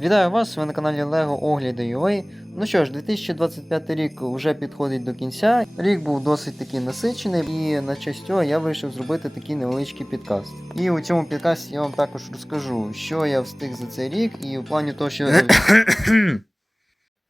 Вітаю вас, ви на каналі LEGO Огляди UA. Ну що ж, 2025 рік вже підходить до кінця. Рік був досить таки насичений, і на честь цього я вирішив зробити такий невеличкий підкаст. І у цьому підкасті я вам також розкажу, що я встиг за цей рік, і в плані того, що.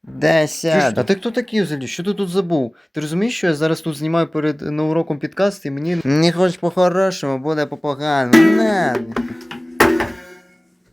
Десять. А ти хто такий взагалі? Що ти тут забув? Ти розумієш, що я зараз тут знімаю перед новим роком підкаст, і мені не хочеш по-хорошому, буде по-поганому. На.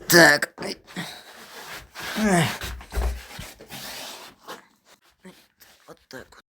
Так. От так.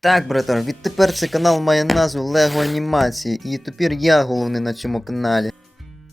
Так, братан, відтепер цей канал має назву Лего Анімації, і тепер я головний на цьому каналі.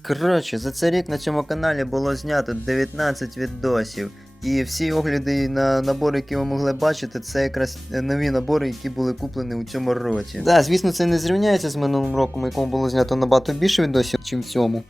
Коротше, за цей рік на цьому каналі було знято 19 відосів. І всі огляди на набори, які ви могли бачити, це якраз нові набори, які були куплені у цьому році. Так, да, звісно, це не зрівняється з минулим роком, якому було знято набагато більше відосів, ніж в цьому.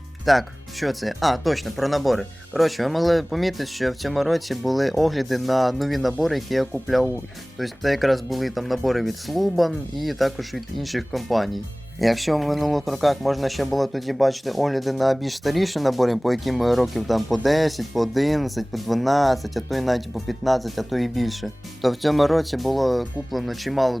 Так, що це? А, точно, про набори. Коротше, ви могли помітити, що в цьому році були огляди на нові набори, які я купляв. Тобто це якраз були там набори від Sluban і також від інших компаній. Якщо в минулих роках можна ще було тоді бачити огляди на більш старіші набори, по яким років там по 10, по 11, по 12, а то й навіть по 15, а то і більше, то в цьому році було куплено чимало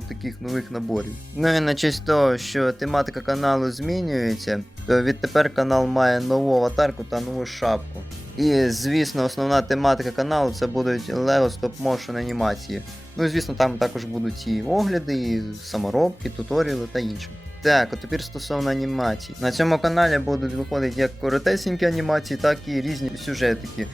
таких нових наборів. Ну і на честь того, що тематика каналу змінюється, то відтепер канал має нову аватарку та нову шапку. І звісно, основна тематика каналу це будуть Lego Motion анімації. Ну і звісно, там також будуть і огляди, і саморобки, туторіали та інше. Так, а тепер стосовно анімацій. На цьому каналі будуть виходити як коротесенькі анімації, так і різні сюжетики.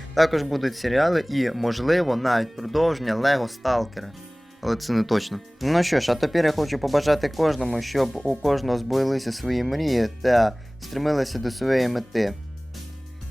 Також будуть серіали і, можливо, навіть продовження Лего Сталкера. Але це не точно. Ну що ж, а тепер я хочу побажати кожному, щоб у кожного збулися свої мрії та стремилися до своєї мети.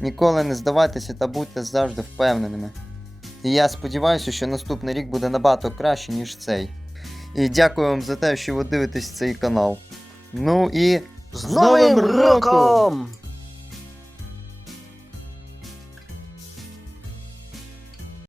Ніколи не здавайтеся та будьте завжди впевненими. І я сподіваюся, що наступний рік буде набагато краще, ніж цей. І дякую вам за те, що ви дивитесь цей канал. Ну і З Новим роком!